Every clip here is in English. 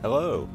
Hello,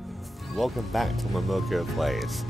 welcome back to Milmoko Plays.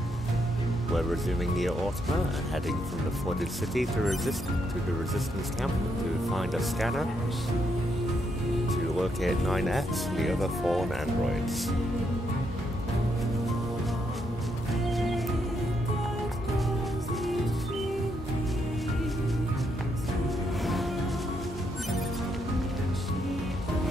We're resuming Nier Automata and heading from the flooded city to, resist to the resistance camp to find a scanner to locate 9S and the other fallen androids.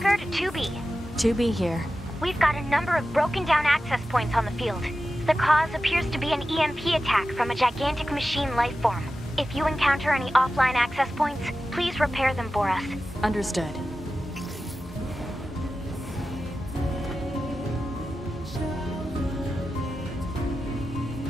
Bunker to 2B. 2B here. We've got a number of broken down access points on the field. The cause appears to be an EMP attack from a gigantic machine life form. If you encounter any offline access points, please repair them for us. Understood.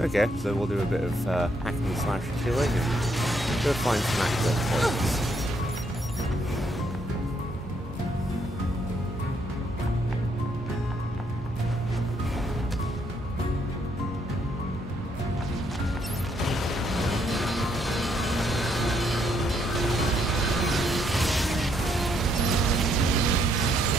Okay, so we'll do a bit of uh, hacking and slash killing and go find some access points.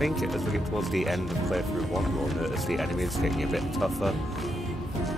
Think as we get towards the end of playthrough 1, we'll notice the enemies getting a bit tougher,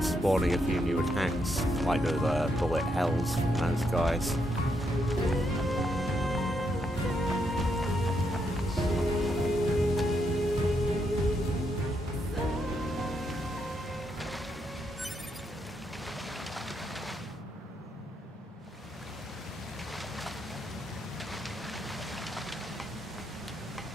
spawning a few new attacks, like those uh, bullet hells from those guys.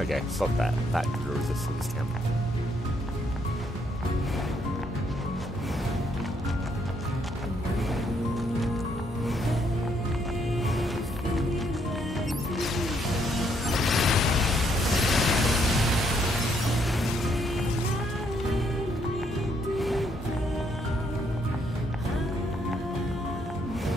Okay, stop that. That resistance camp.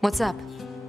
What's up?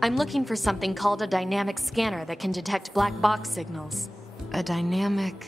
I'm looking for something called a dynamic scanner that can detect black box signals. A dynamic.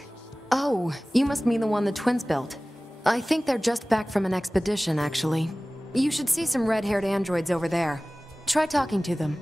Oh, you must mean the one the twins built. I think they're just back from an expedition, actually. You should see some red haired androids over there. Try talking to them.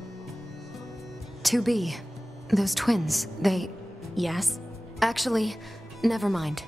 2B. Those twins, they. Yes? Actually, never mind.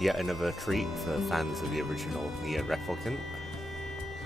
Yet another treat for fans of the original Nier Replicant,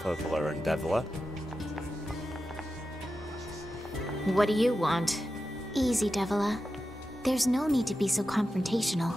Popola and Devola. What do you want? Easy, Devola. There's no need to be so confrontational.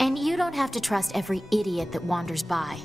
And you don't have to trust every idiot that wanders by.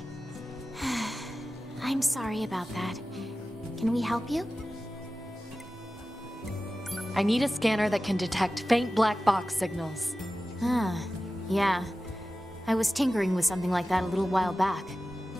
I'm I'm sorry about that. Can we help you? I need a scanner that can detect faint black box signals. Ah, yeah. I was tinkering with something like that a little while back.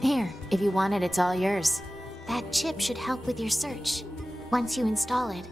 Here, if you want it, it's all yours. That chip should help with your search. Once you install it,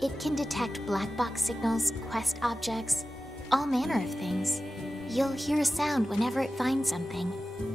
it can detect black box signals, quest objects, all manner of things. You'll hear a sound whenever it finds something.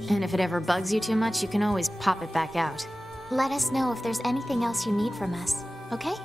And if it ever bugs you too much, you can always pop it back out. Let us know if there's anything else you need from us, okay?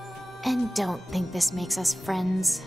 And don't think this makes us friends.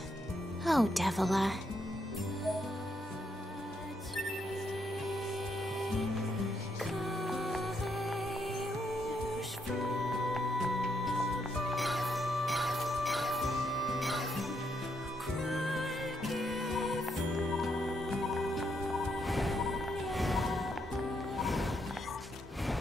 Oh, Devola. Uh,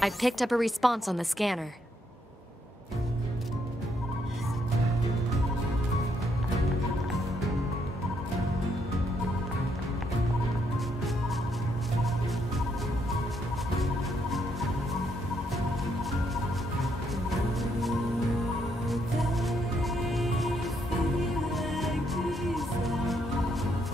I picked up a response on the scanner.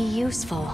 Be useful.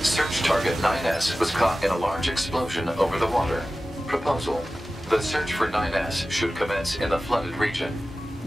Search target 9S was caught in a large explosion over the water. Proposal. The search for 9S should commence in the flooded region.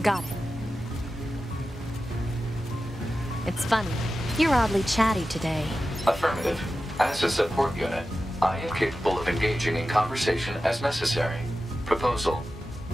Got it. It's funny. You're oddly chatty today. Affirmative. As a support unit, I am capable of engaging in conversation as necessary. Proposal.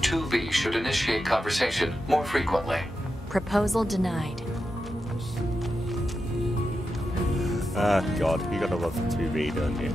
2B should initiate conversation more frequently. Proposal denied. Ah, God, you gotta love 2B, don't you?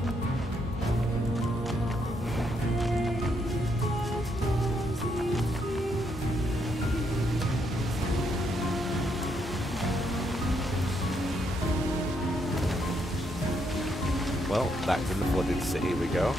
Well, back to the flooded city we go.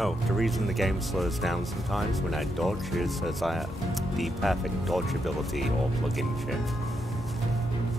Oh, the reason the game slows down sometimes when I dodge is as I the perfect dodge ability or plug-in chip.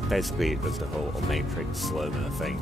Basically, it does the whole Matrix slow-mo thing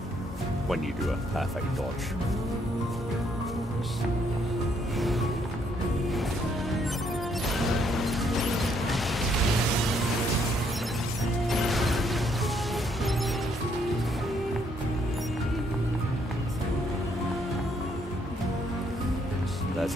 when you do a perfect dodge.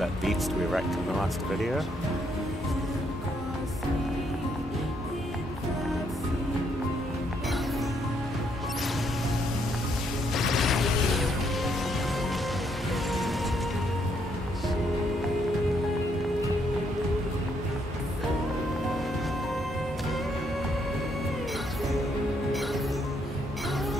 That beats we wrecked in the last video.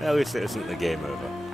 At least it isn't the game over.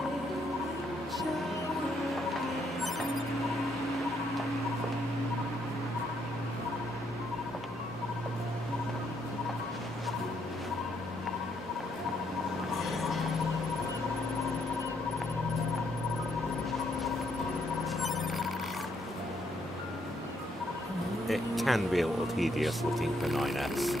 Can be a little tedious looking for 9S.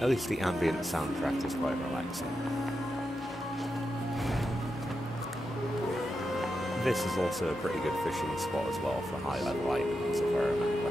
At least the ambient soundtrack is quite relaxing. This is also a pretty good fishing spot as well for high level items if I remember.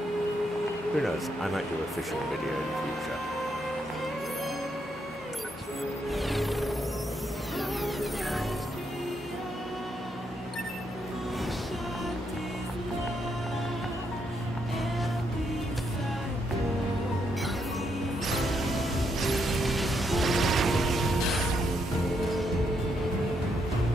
Who knows, I might do a fishing video in the future.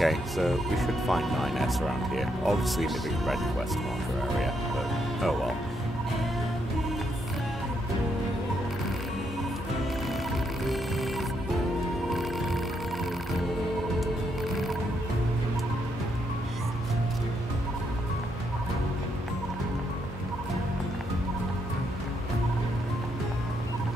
Okay, so we should find 9S around here. Obviously living in red quest marker area, but oh well.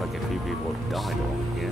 Like a few people have died along here.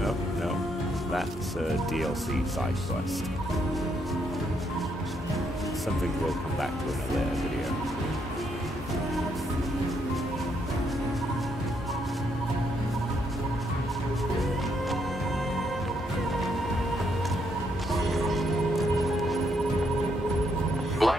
No, no, that's a DLC side quest. Something we'll come back to in a later video.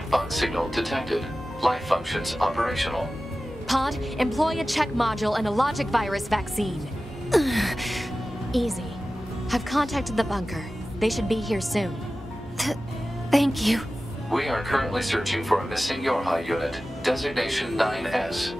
Black box signal detected. Life functions operational. Pod, employ a check module and a logic virus vaccine. Easy. I've contacted the bunker. They should be here soon. Th thank you. We are currently searching for a missing Yorha unit, designation 9S.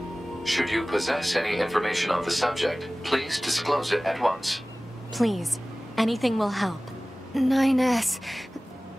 Should you possess any information on the subject, please disclose it at once. Please, anything will help. 9S.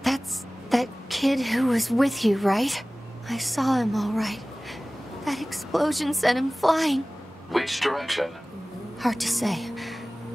That's that kid who was with you, right? I saw him all right. That explosion sent him flying. Which direction? Hard to say.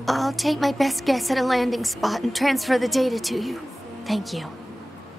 I'll take my best guess at a landing spot and transfer the data to you. Thank you.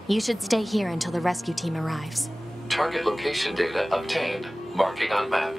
You should stay here until the rescue team arrives. Target location data obtained. Marking on map.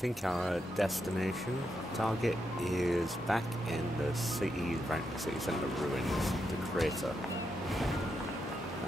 Think our destination target is back in the city, right, the city center ruins, the crater.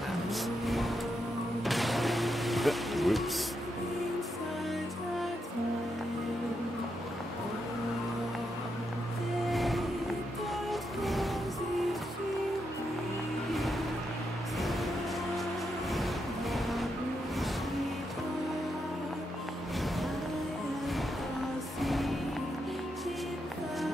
Perhaps. Whoops.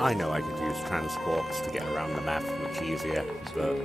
I know I could use transports to get around the map much easier, but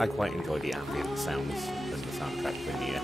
I quite enjoy the ambient sounds and the soundtrack for Nier.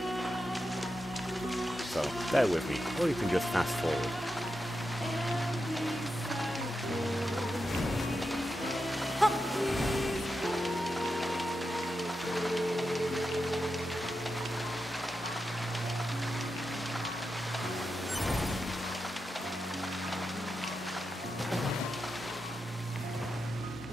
So, bear with me, or you can just fast forward.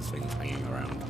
Those things hanging around.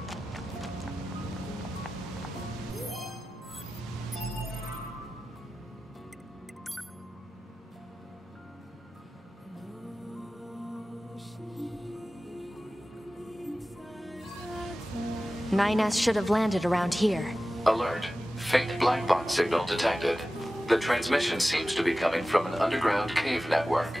Nine S should have landed around here. Alert. Faint black box signal detected. The transmission seems to be coming from an underground cave network.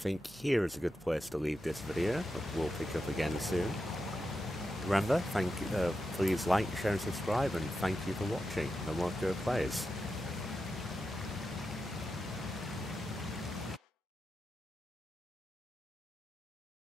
Think here is a good place to leave this video, we'll pick up again soon. Remember, thank uh, please like, share and subscribe, and thank you for watching The Marco Plays.